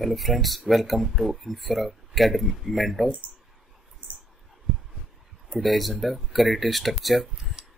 Hello friends, welcome to Infra CAD Mentor. Today is under creative structure,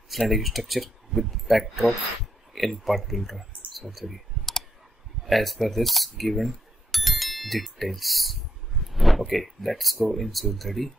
cylinder structure with backdrop in part builder. So sorry. As per this given details. Okay, let's go in Civil 3D.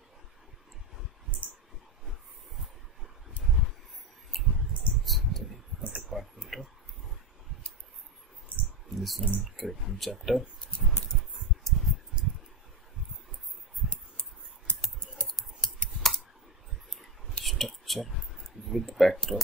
Not a part builder. This one correcting chapter. structure with backdrop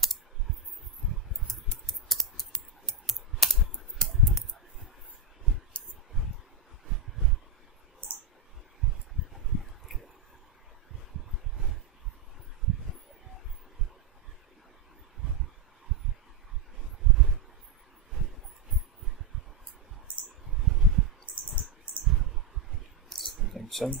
section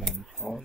manhole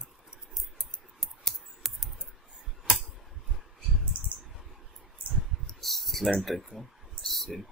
cylindrical save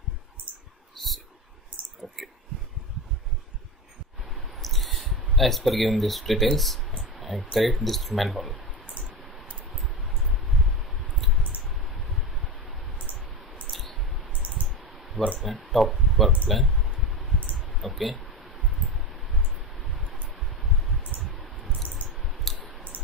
save okay as per given these details I create this manhole work plan top work plan okay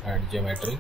add geometry.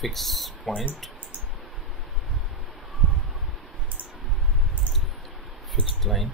Fix point. Fixed line.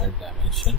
Add dimension.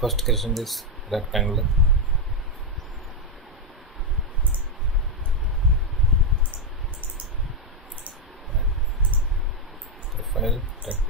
First creation is rectangle profile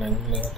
rectangular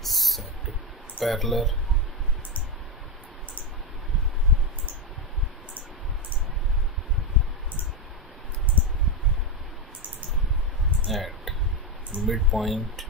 set to parallel at midpoint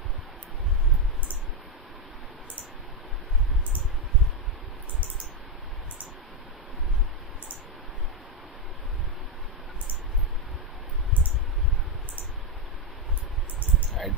add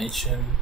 dimension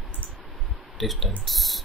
distance.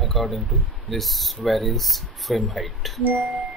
According to this varies frame height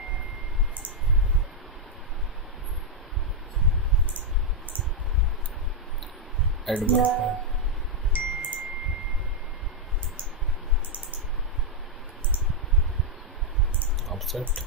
offset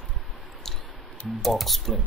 box plane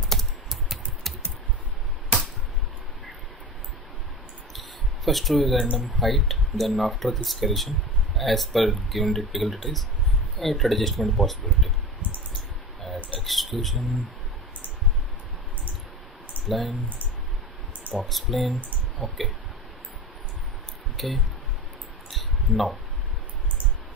first row is random height then after this correction as per given typical details add adjustment possibility. Add execution. Line. Box plane. Okay okay now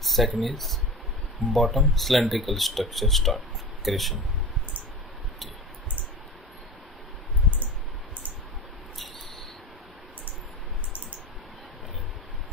second is bottom cylindrical structure start creation okay.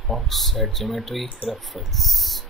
box at geometry reference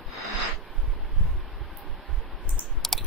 okay.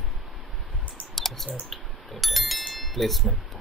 set data placement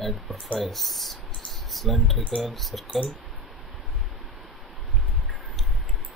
add profiles cylindrical circle.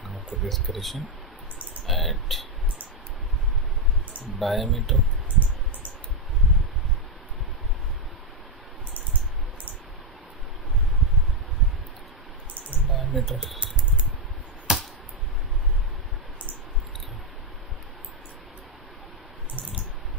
Go to this creation add diameter. Diameter.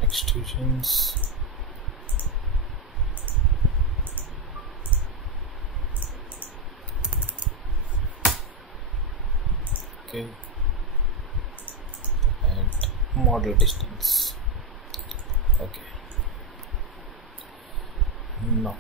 Extrusions okay. And model distance. Okay. Now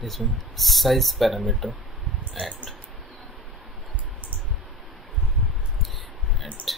this one size parameter at. At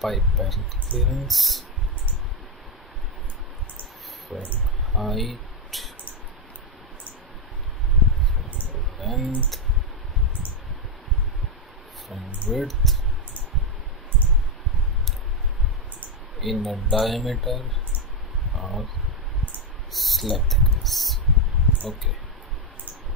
pipe barrel clearance. Frame height. Frame length frame width inner diameter or slab thickness okay.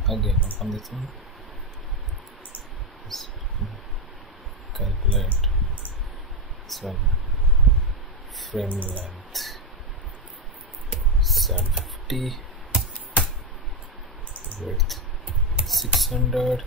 Again open this one. Calculate this one. Frame length 750 width 600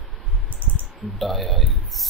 die is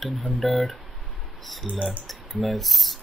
1500 slab thickness.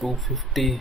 250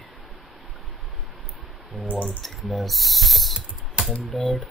wall thickness 100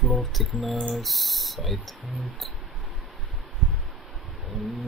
floor thickness I think.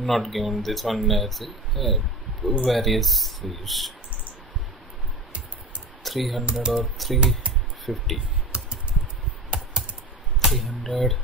Not given this one as uh, various use 300 or 350 300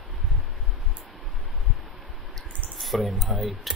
frame height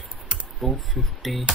250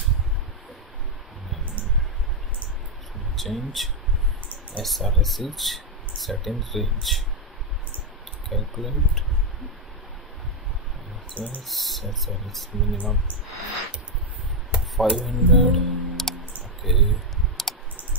change SRSH setting range. Calculate. SRS SRS minimum 500 okay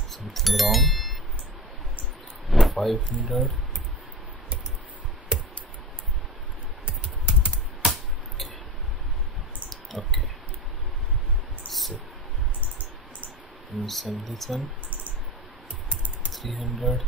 something wrong. 500 okay okay so you send this one 300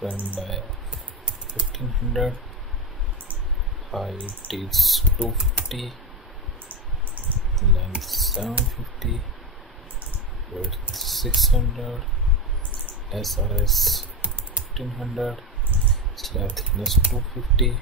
run by 1500 height is 250 length 750 width 600 SRS 1500 slab thickness 250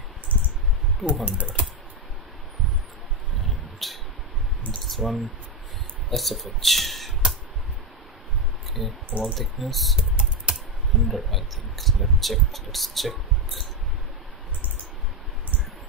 200 and this one SFH okay wall thickness. 100 I think. Let's check let's check.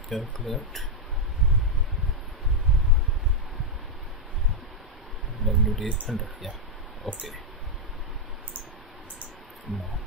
Calculate. WD 100 yeah okay. Now.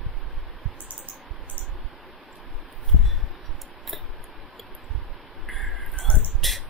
Height.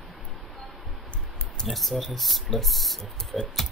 SRS plus FH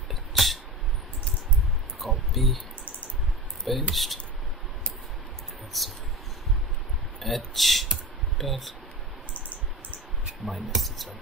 copy paste let's h dot minus this one.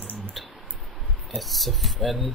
And sfl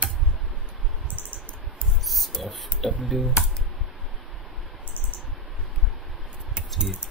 sfw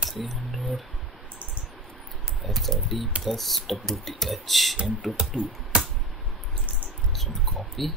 300 d plus wth into 2 so copy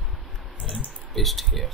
and paste here.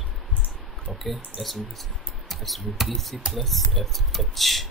Okay s will plus fh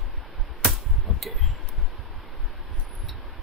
okay.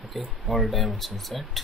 Okay all dimensions set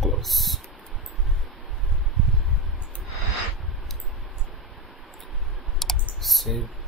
close. Save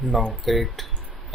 now create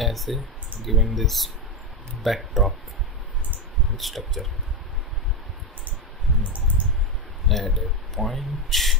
as a given this backdrop structure. Hmm. Add a point.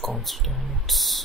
Constants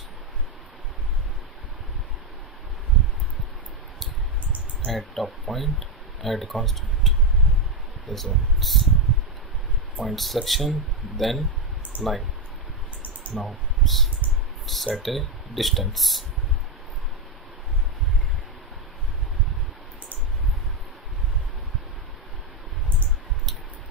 add top point add constant. One's point selection then line. Now set a distance.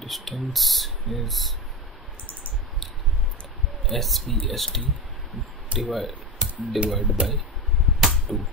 Distance is SVST divide divide by 2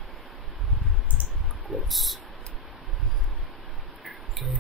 okay.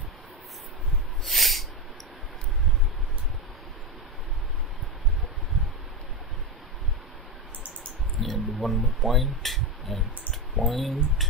And one more point and point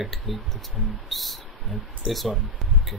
right click this one this one okay.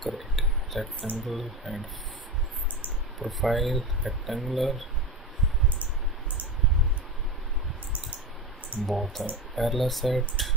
Correct. Rectangle and profile rectangular. Both are parallel set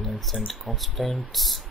lengths and constants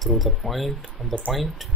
through the point on the point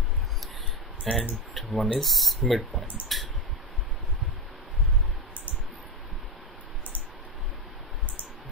and one is midpoint.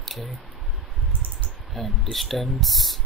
Okay. And distance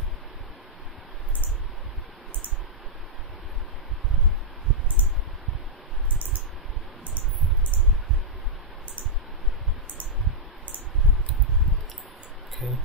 okay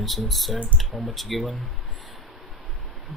one set how much given?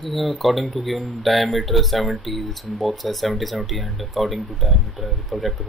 Uh, according to given diameter 70 this one both sides 70 70 and according to diameter the project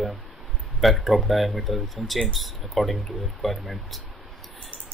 backdrop diameter this one change according to the requirements.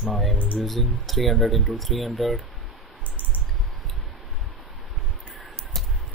Now I am using 300 into 300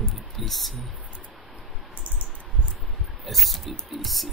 BPC SBPC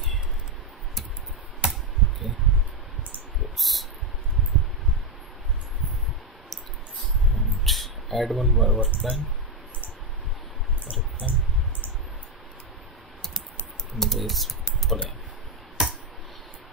okay. Oops. and add one more work plane work plane base plane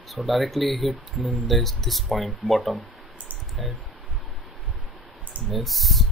so directly hit this this point bottom. And this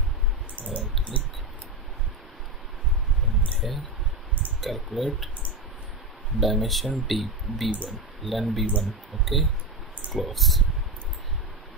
right click. And here calculate dimension d b1 len b1 okay? Close.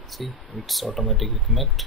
See it's automatically connect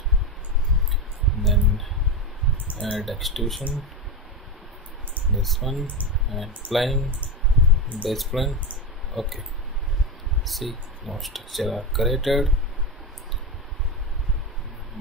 then add extrusion this one. And plane base plane okay. See now structure are created.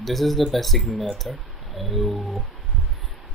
This is the basic method. Uh, you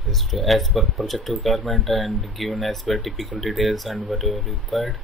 is as per project requirement and given as per typical details and whatever required.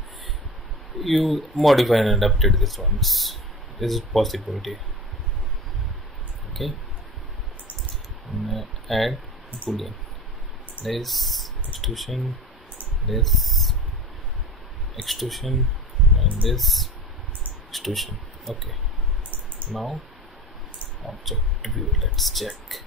You modify and update this ones this is possibility. Okay. uh, add boolean this extrusion this extrusion and this extrusion. Okay. Now object view let's check.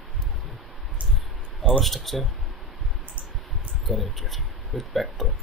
Our structure created with backdrop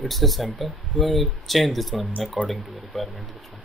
it's a sample. We'll change this one according to the requirement this one.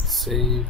Save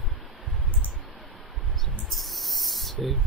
save.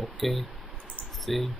Okay save.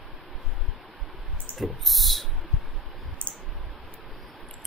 Close.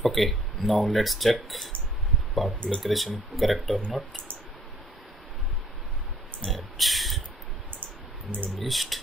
Okay now let's check part location correct or not. And new list.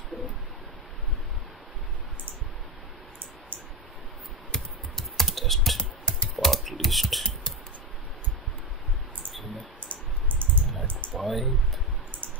Just part list. Okay. add pipe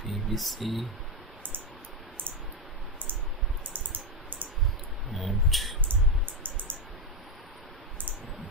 PVC and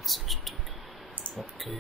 160 okay.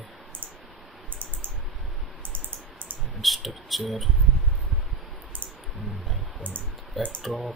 And structure. And backdrop.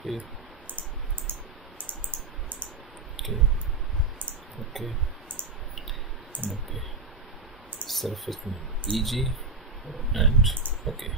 Okay. Okay. Okay. And okay. Surface name EG and okay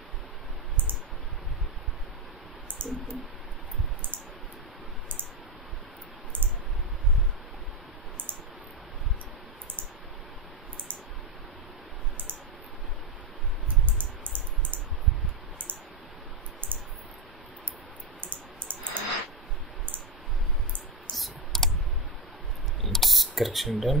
correction done.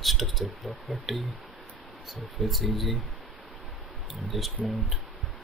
Structure property surface easy adjustment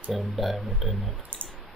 then diameter not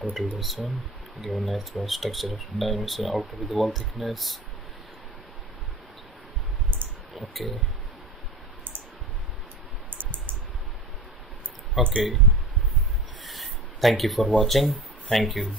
total this one. Given as by structure dimension outer with wall thickness. Okay. Okay thank you for watching. Thank you